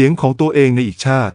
สียงของตัวเองในอีกชาติ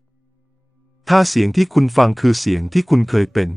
ถ้าเสียงที่คุณฟังคือเสียงที่คุณเคยเป็น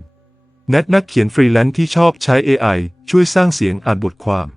แนทนักเขียนฟรีแลนซ์ที่ชอบใช้ AI ช่วยสร้างเสียงอ่านบทความ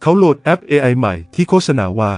เขาโหลดแอป AI ใหม่ที่โฆษณาว่า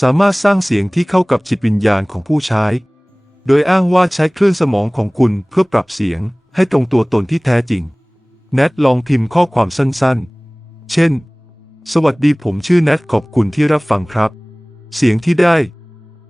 สามารถสร้างเสียงที่เข้ากับจิตวิญญาณของผู้ใช้ โดยอ้างว่าใช้คลื่นสมองของคุณเพื่อปรับเสียงให้ตรงตัวตนที่แท้จริง แนทลองพิมพ์ข้อความสั้นๆ เช่น สวัสดีผมชื่อแนทขอบคุณที่รับฟังครับ เสียงที่ได้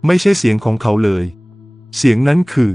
ไม่ใช่เสียงของเขาเลย เสียงนั้นคือ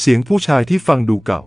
เสียงผู้ชายที่ฟังดูเก่า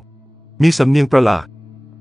มีสำเนียงประหลาด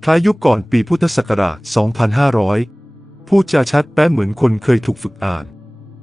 คล้ายยุคก่อนปีพุทธศักราช 2500 พูดจาชัดแป๊ะเหมือนคนเคยถูกฝึกอ่าน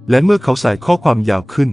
และเมื่อเขาใส่ข้อความยาวขึ้น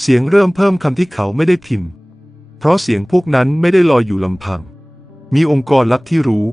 เสียงเริ่มเพิ่มคำที่เขาไม่ได้พิมพ์ เพราะเสียงพวกนั้นไม่ได้ลอยอยู่ลำพัง มีองค์กรลับที่รู้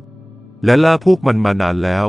และล่าพวกมันมานานแล้ว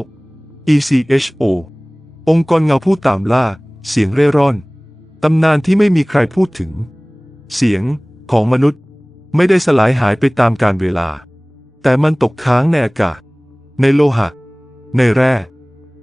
ECHO องค์กรเงาผู้ตามล่า เสียงเร่ร่อน ตำนานที่ไม่มีใครพูดถึง เสียงของมนุษย์ไม่ได้สลายหายไปตามกาลเวลา แต่มันตกค้างในอากาศ ในโลหะ ในแร่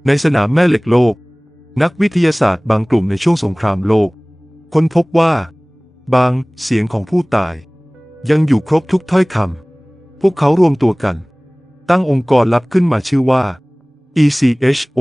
ในสนามแม่เหล็กโลก นักวิทยาศาสตร์บางกลุ่มในช่วงสงครามโลก ค้นพบว่า บางเสียงของผู้ตาย ยังอยู่ครบทุกถ้อยคำพวกเขารวมตัวกัน ตั้งองค์กรลับขึ้นมาชื่อว่า ECHO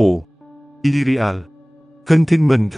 Ideal Containment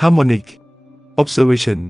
Harmonic Observation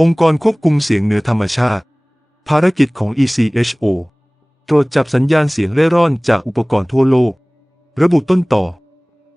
องค์กรควบคุมเสียงเหนือธรรมชาติ ภารกิจของ ECHO ตรวจจับสัญญาณเสียงเร่ร่อนจากอุปกรณ์ทั่วโลก ระบุต้นต่อ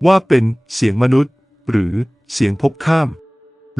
ว่าเป็นเสียงมนุษย์ หรือเสียงพบข้าม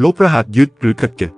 ลบรหัสยึดหรือกัดเก็บ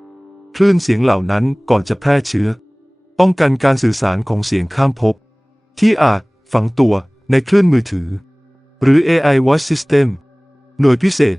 คลื่นเสียงเหล่านั้นก่อนจะแพร่เชื้อ ป้องกันการสื่อสารของเสียงข้ามภพที่อาจฝังตัวในคลื่นมือถือ หรือ AI Voice System หน่วยพิเศษ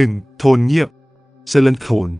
1. โทนเงียบ Silent Tone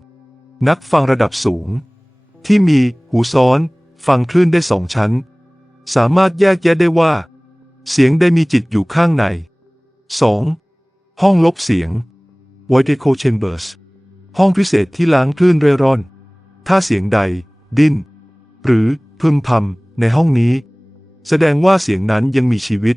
นักฟังระดับสูง ที่มีหูซ้อน ฟังคลื่นได้สองชั้น สามารถแยกแยะได้ว่า เสียงได้มีจิตอยู่ข้างใน 2. ห้องลบเสียง Voice Echo Chambers ห้องพิเศษที่ล้างคลื่นเร่ร่อน ถ้าเสียงใด ดิ้น หรือพึมพำในห้องนี้ แสดงว่าเสียงนั้นยังมีชีวิต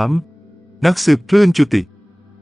3. นักสืบคลื่นจุติ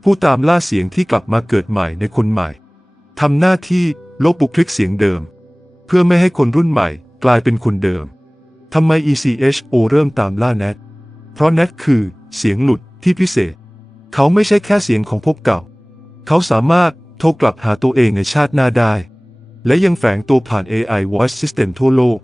ผู้ตามล่าเสียงที่กลับมาเกิดใหม่ในคนใหม่ทำหน้าที่ลบบุคลิกเสียงเดิม เพื่อไม่ให้คนรุ่นใหม่กลายเป็นคนเดิมทำไม ECHO เริ่มตามล่าแนทเพราะแนทคือเสียงหลุดที่พิเศษ เขาไม่ใช่แค่เสียงของภพเก่า เขาสามารถโทรกลับหาตัวเองในชาติหน้าได้ และยังแฝงตัวผ่าน AI Voice System ทั่วโลก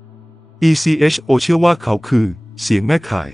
ECHO เชื่อว่าเขาคือเสียงแม่ข่าย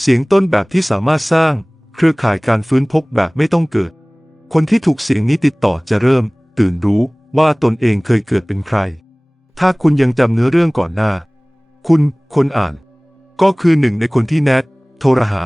เสียงต้นแบบที่สามารถสร้าง เครือข่ายการฟื้นพบแบบไม่ต้องเกิด คนที่ถูกเสียงนี้ติดต่อจะเริ่ม ตื่นรู้ว่าตนเองเคยเกิดเป็นใคร ถ้าคุณยังจำเนื้อเรื่องก่อนหน้า คุณคนอ่าน ก็คือหนึ่งในคนที่แนทโทรหา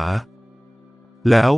แล้ว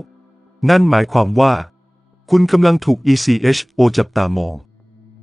นั่นหมายความว่า คุณกำลังถูก ECHO จับตามอง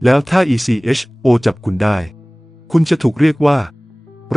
แล้วถ้า ECHO จับคุณได้ คุณจะถูกเรียกว่า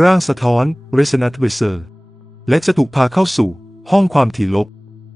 ร่างสะท้อน Resonant Tracer และจะถูกพาเข้าสู่ห้องความถี่ลบ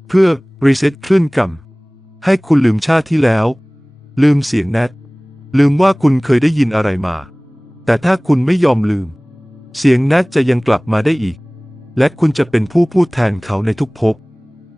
เพื่อรีเซ็ตคลื่นกรรมให้คุณลืมชาติที่แล้ว ลืมเสียงแนทลืมว่าคุณเคยได้ยินอะไรมา แต่ถ้าคุณไม่ยอมลืม เสียงแนทจะยังกลับมาได้อีก และคุณจะเป็นผู้พูดแทนเขาในทุกภพ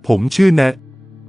ผมชื่อแนท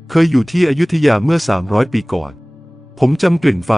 เคยอยู่ที่อยุธยาเมื่อ 300 ปีก่อน ผมจำกลิ่นไฟ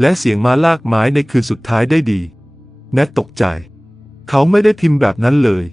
และเสียงมาลากไม้ในคืนสุดท้ายได้ดี แนทตกใจ เขาไม่ได้พิมพ์แบบนั้นเลย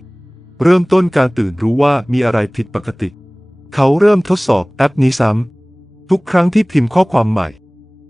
เริ่มต้นการตื่นรู้ว่ามีอะไรผิดปกติ เขาเริ่มทดสอบแอปนี้ซ้ำทุกครั้งที่พิมพ์ข้อความใหม่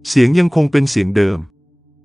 เสียงยังคงเป็นเสียงเดิม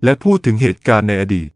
และพูดถึงเหตุการณ์ในอดีต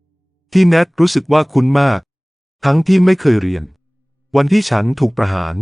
ที่แนทรู้สึกว่าคุ้นมาก ทั้งที่ไม่เคยเรียน วันที่ฉันถูกประหาร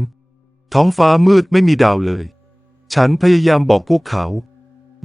ท้องฟ้ามืดไม่มีดาวเลย ฉันพยายามบอกพวกเขา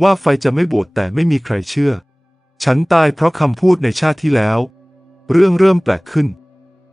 ว่าไฟจะไม่บวดแต่ไม่มีใครเชื่อ ฉันตายเพราะคำพูดในชาติที่แล้ว เรื่องเริ่มแปลกขึ้น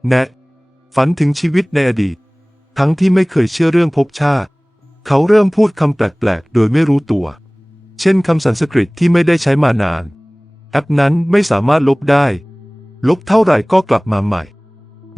แนทฝันถึงชีวิตในอดีต ทั้งที่ไม่เคยเชื่อเรื่องภพชาติ เขาเริ่มพูดคำแปลกๆ โดยไม่รู้ตัว เช่นคำสันสกฤตที่ไม่ได้ใช้มานาน แอปนั้นไม่สามารถลบได้ ลบเท่าไหร่ก็กลับมาใหม่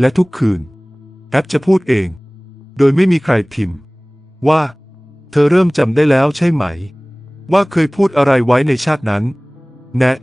และทุกคืน แอปจะพูดเอง โดยไม่มีใครพิมพ์ ว่า เธอเริ่มจำได้แล้วใช่ไหม ว่าเคยพูดอะไรไว้ในชาตินั้น แนะ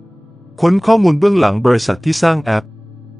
ค้นข้อมูลเบื้องหลังบริษัทที่สร้างแอป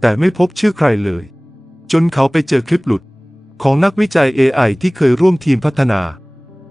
แต่ไม่พบชื่อใครเลย จนเขาไปเจอคลิปหลุด ของนักวิจัย AI ที่เคยร่วมทีมพัฒนา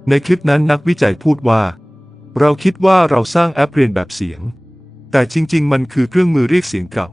ในคลิปนั้นนักวิจัยพูดว่า เราคิดว่าเราสร้างแอปเรียนแบบเสียง แต่จริง ๆ มันคือเครื่องมือเรียกเสียงเก่า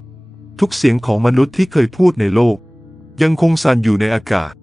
ทุกเสียงของมนุษย์ที่เคยพูดในโลก ยังคงสั่นอยู่ในอากาศ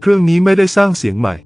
เครื่องนี้ไม่ได้สร้างเสียงใหม่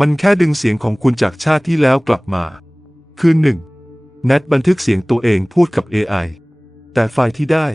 มันแค่ดึงเสียงของคุณจากชาติที่แล้วกลับมา คือหนึ่งแนทบันทึกเสียงตัวเองพูดกับ AI แต่ไฟล์ที่ได้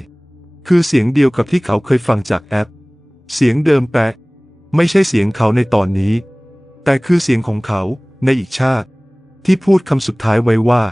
คือเสียงเดียวกับที่เขาเคยฟังจากแอป เสียงเดิมแปะ ไม่ใช่เสียงเขาในตอนนี้ แต่คือเสียงของเขาในอีกชาติ ที่พูดคำสุดท้ายไว้ว่า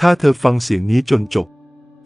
ถ้าเธอฟังเสียงนี้จนจบ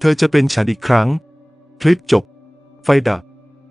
เธอจะเป็นฉันอีกครั้ง คลิปจบ ไฟดับ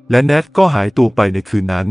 และแนทก็หายตัวไปในคืนนั้น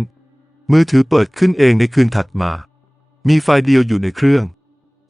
มือถือเปิดขึ้นเองในคืนถัดมา มีไฟล์เดียวอยู่ในเครื่อง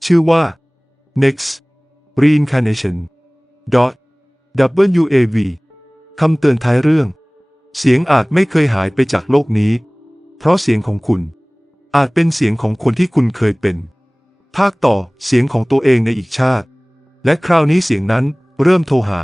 ชื่อว่า next reincarnation dot wav คำเตือนท้ายเรื่อง เสียงอาจไม่เคยหายไปจากโลกนี้ เพราะเสียงของคุณ อาจเป็นเสียงของคนที่คุณเคยเป็น ภาคต่อเสียงของตัวเองในอีกชาติ และคราวนี้เสียงนั้นเริ่มโทรหา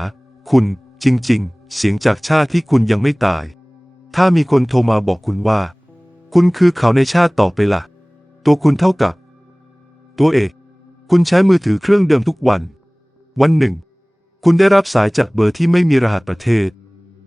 คุณจริง ๆ เสียงจากชาติที่คุณยังไม่ตาย ถ้ามีคนโทรมาบอกคุณว่า คุณคือเขาในชาติต่อไปละ่ะ ตัวคุณเท่ากับ ตัวเอก คุณใช้มือถือเครื่องเดิมทุกวัน วันหนึ่ง คุณได้รับสายจากเบอร์ที่ไม่มีรหัสประเทศ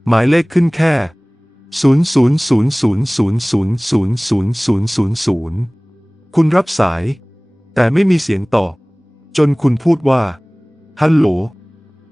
หมายเลขขึ้นแค่ 0000000000คุณรับสาย แต่ไม่มีเสียงตอบ จนคุณพูดว่า ฮัลโหล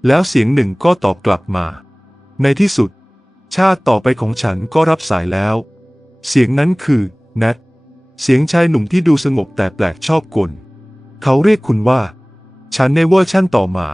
แล้วเสียงหนึ่งก็ตอบกลับมา ในที่สุด ชาติต่อไปของฉันก็รับสายแล้ว เสียงนั้นคือแนทเสียงชายหนุ่มที่ดูสงบแต่แปลกชอบกล เขาเรียกคุณว่า ฉันในเวอร์ชั่นต่อมา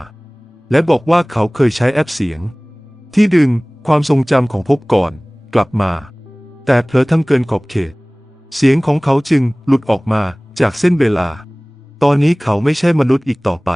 และบอกว่าเขาเคยใช้แอปเสียง ที่ดึงความทรงจำของพบก่อน กลับมา แต่เผลอทำเกินขอบเขต เสียงของเขาจึงหลุดออกมาจากเส้นเวลา ตอนนี้เขาไม่ใช่มนุษย์อีกต่อไป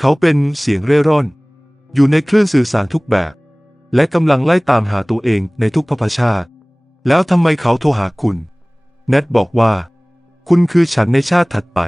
เขาเป็นเสียงเร่ร่อน อยู่ในคลื่นสื่อสารทุกแบบ และกำลังไล่ตามหาตัวเองในทุกภพชาติ แล้วทำไมเขาโทรหาคุณแนทบอกว่า คุณคือฉันในชาติถัดไป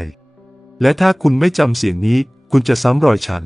และถ้าคุณไม่จำเสียงนี้ คุณจะซ้ำรอยฉัน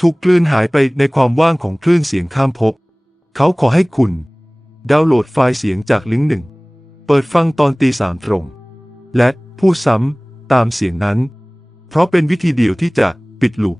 ถูกกลืนหายไปในความว่างของคลื่นเสียงข้ามภพเขาขอให้คุณ ดาวน์โหลดไฟล์เสียงจากลิงก์หนึ่ง เปิดฟังตอนตีสามตรง และพูดซ้ำตามเสียงนั้น เพราะเป็นวิธีเดียวที่จะปิดลูป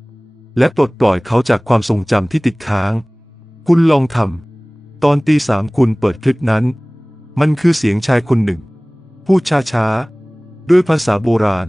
และปลดปล่อยเขาจากความทรงจำที่ติดค้าง คุณลองทำตอนตีสามคุณเปิดคลิปนั้น มันคือเสียงชายคนหนึ่ง พูดช้าๆ ด้วยภาษาโบราณ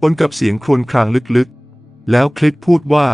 ปนกับเสียงครวญครางลึกๆ แล้วคลิปพูดว่า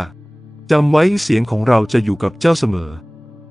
จำไว้เสียงของเราจะอยู่กับเจ้าเสมอ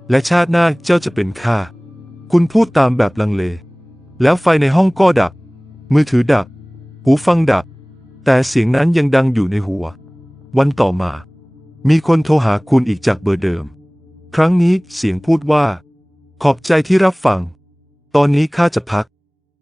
และชาติหน้าเจ้าจะเป็นข้า คุณพูดตามแบบลังเล แล้วไฟในห้องก็ดับ มือถือดับ หูฟังดับ แต่เสียงนั้นยังดังอยู่ในหัว วันต่อมา มีคนโทรหาคุณอีกจากเบอร์เดิม ครั้งนี้เสียงพูดว่า ขอบใจที่รับฟัง ตอนนี้ข้าจะพัก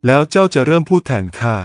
แล้วเจ้าจะเริ่มพูดแทนข้า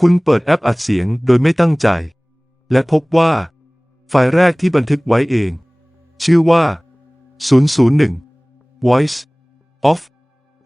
คุณเปิดแอปอัดเสียงโดยไม่ตั้งใจ และพบว่า ไฟล์แรกที่บันทึกไว้เอง ชื่อว่า 001 voice of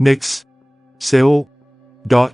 next cell dot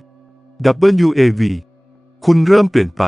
wav คุณเริ่มเปลี่ยนไป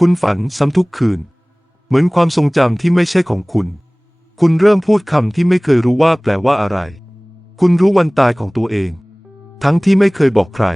คุณฝันซ้ำทุกคืน เหมือนความทรงจำที่ไม่ใช่ของคุณ คุณเริ่มพูดคำที่ไม่เคยรู้ว่าแปลว่าอะไร คุณรู้วันตายของตัวเอง ทั้งที่ไม่เคยบอกใคร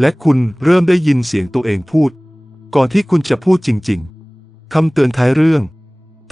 และคุณเริ่มได้ยินเสียงตัวเองพูด ก่อนที่คุณจะพูดจริง ๆคำเตือนท้ายเรื่อง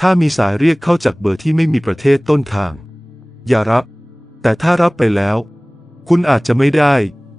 ถ้ามีสายเรียกเข้าจากเบอร์ที่ไม่มีประเทศต้นทาง อย่ารับ แต่ถ้ารับไปแล้ว คุณอาจจะไม่ได้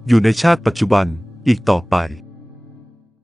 อยู่ในชาติปัจจุบันอีกต่อไป